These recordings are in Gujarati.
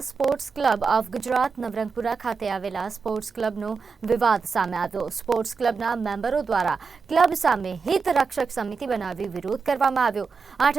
Sports club of Gujarat Navrangpura ખાતે આવેલા સ્પોર્ટ્સ ક્લબનો વિવાદ સામે આવ્યો. સ્પોર્ટ્સ ક્લબના મેમ્બરો દ્વારા ક્લબ સામે હિત રક્ષક સમિતિ બનાવી વિરોધ કરવામાં આવ્યો. આઠ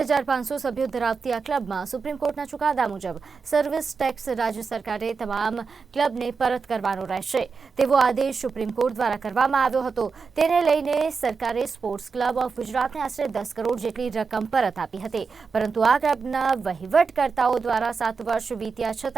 સભ્યો ધરાવતી આ ક્લબમાં સુપ્રીમ કોર્ટના ચુકાદા મુજબ સર્વિસ ટેક્સ રાજ્ય સરકારે તમામ ક્લબને પરત કરવાનો રહેશે. તેવો આદેશ સુપ્રીમ કોર્ટ દ્વારા કરવામાં આવ્યો હતો. તેને લઈને સરકારે સ્પોર્ટ્સ ક્લબ ઓફ ગુજરાતને આશરે દસ કરોડ જેટલી રકમ પરત આપી હતી. પરંતુ આ ક્લબના વહીવટકર્તાઓ દ્વારા સાત વર્ષ વીત્યા છતાં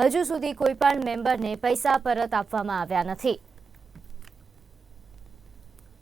હજુ સુધી કોઈ પણ મેમ્બરને પૈસા પરત આપવામાં આવ્યા નથી.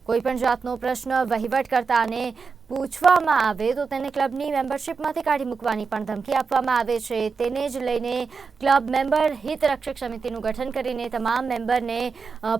કોઈ પણ જાતનો પ્રશ્ન વહીવટકર્તાને પૂછવામાં આવે તો તેને ક્લબની મેમ્બરશિપમાંથી કાઢી મૂકવાની પણ ધમકી આપવામાં આવે છે. તેને જ લઈને ક્લબ મેમ્બર હિત રક્ષક સમિતિનું ગઠન કરીને તમામ મેમ્બરને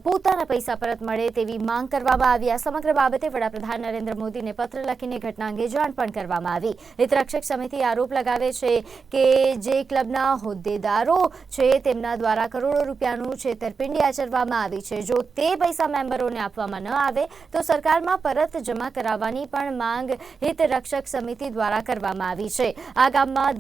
પોતાના પૈસા પરત મળે તેવી માંગ કરવામાં આવી. આ સમગ્ર બાબતે વડાપ્રધાન નરેન્દ્ર મોદીને પત્ર લખીને ઘટના અંગે જાણ પણ કરવામાં આવી. હિતરક્ષક સમિતિ આરોપ લગાવે છે કે જે ક્લબના હોદ્દેદારો છે તેમના દ્વારા કરોડો રૂપિયાનું છેતરપિંડી આચરવામાં આવી છે. જો તે પૈસા મેમ્બરોને આપવામાં ન આવે તો સરકારમાં પરત જમા કરાવવાની પણ માંગ હિત રક્ષક સમિતિ દ્વારા કરવામાં આવી છે. આ ગામમાં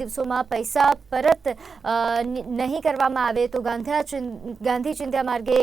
દિવસોમાં પૈસા પરત નહીં કરવામાં આવે તો ગાંધીયા ગાંધી ચિંધ્યા માર્ગે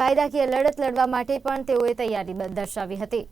કાયદાકીય લડત લડવા માટે પણ તેઓએ તૈયારી દર્શાવી હતી.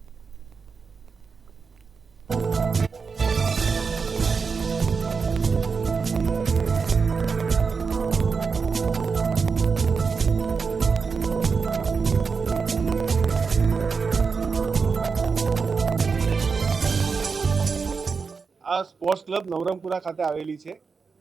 આ સ્પોર્ટ્સ ક્લબ નવરંગપુરા ખાતે આવેલી છે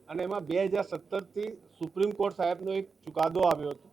અને એમાં બે હજાર સત્તરથી સુપ્રીમ કોર્ટ સાહેબનો એક ચુકાદો આવ્યો હતો.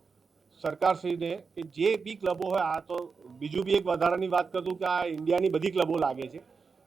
સરકારશ્રીને કે જે બી ક્લબો હોય, આ તો બીજું બી એક વધારાની વાત કરું કે આ ઇન્ડિયાની બધી ક્લબો લાગે છે.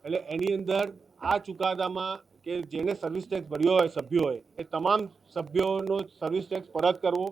એટલે એની અંદર આ ચુકાદામાં કે જેને સર્વિસ ટેક્સ ભર્યો હોય સભ્યોએ એ તમામ સભ્યોનો સર્વિસ ટેક્સ પરત કરવો.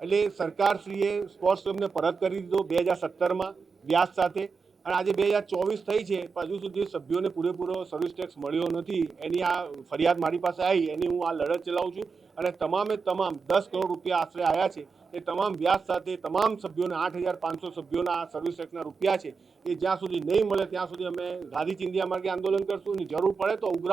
એટલે સરકારશ્રીએ સ્પોર્ટ્સ ક્લબને પરત કરી દીધો બે હજાર સત્તરમાં વ્યાજ સાથે. અને આજે બે હજાર ચોવીસ થઈ છે, પણ હજુ સુધી સભ્યોને પૂરેપૂરો સર્વિસ ટેક્સ મળ્યો નથી. એની આ ફરિયાદ મારી પાસે આવી, એની હું આ લડત ચલાવું છું. અને તમામે તમામ દસ કરોડ રૂપિયા આશરે આવ્યા છે. એ તમામ વ્યાજ સાથે તમામ સભ્યોને આઠ હજાર પાંચસો સભ્યોના સર્વિસ ટેક્સના રૂપિયા છે. એ જ્યાં સુધી નહીં મળે ત્યાં સુધી અમે ગાંધી ચિંધિયા માર્ગે આંદોલન કરશું. અને જરૂર પડે તો ઉગ્ર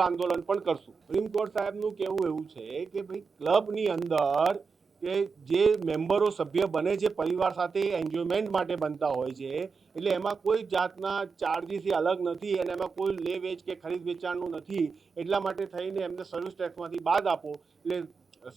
આંદોલન પણ કરશું. સુપ્રીમ કોર્ટ સાહેબનું કહેવું એવું છે કે ભાઈ ક્લબની અંદર કે જે મેમ્બરો સભ્ય બને છે, પરિવાર સાથે એન્જોયમેન્ટ માટે બનતા હોય છે, એટલે એમાં કોઈ જાતના ચાર્જીસથી અલગ નથી અને એમાં કોઈ લે, વેચ કે ખરીદ વેચાણનું નથી, એટલા માટે થઈને એમને સર્વિસ ટેક્સમાંથી બાદ આપો. એટલે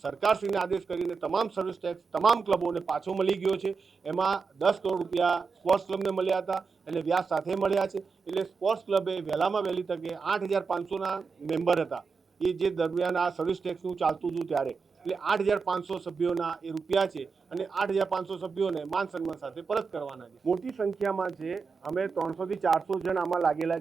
સરકારશ્રીને આદેશ કરીને તમામ સર્વિસ ટેક્સ તમામ ક્લબોને પાછો મળી ગયો છે. એમાં દસ કરોડ રૂપિયા સ્પોર્ટ્સ ક્લબને મળ્યા હતા એટલે વ્યાજ સાથે મળ્યા છે. એટલે સ્પોર્ટ્સ ક્લબે વહેલામાં વહેલી તકે આઠ હજાર પાંચસોના મેમ્બર હતા. એ જે દરમિયાન આ સર્વિસ ટેક્સનું ચાલતું હતું ત્યારે. એટલે આઠ હજાર પાંચસો સભ્યોના એ રૂપિયા છે અને આઠ હજાર પાંચસો સભ્યોને માન સન્માન સાથે પરત કરવાના છે. મોટી સંખ્યામાં છે અમે ત્રણસો થી ચારસો જણ આમાં લાગેલા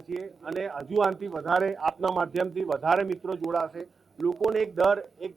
છીએ અને હજુ આનાથી વધારે આપના માધ્યમથી વધારે મિત્રો જોડાશે. લોકોને એક ડર એક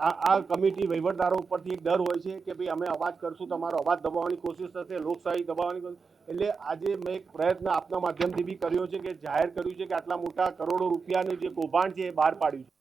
આ કમિટી વહીવટદારો ઉપરથી એક ડર હોય છે કે ભાઈ અમે અવાજ કરશું, તમારો અવાજ દબાવવાની કોશિશ થશે, લોકશાહી દબાવવાની એટલે આજે મેં એક પ્રયત્ન આપના માધ્યમથી બી કર્યો છે કે જાહેર કર્યું છે કે આટલા મોટા કરોડો રૂપિયાનું જે કૌભાંડ છે એ બહાર પાડ્યું છે.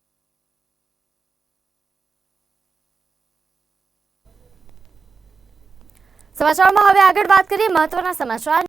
સમાચારમાં હવે આગળ વાત કરીએ મહત્વના સમાચાર.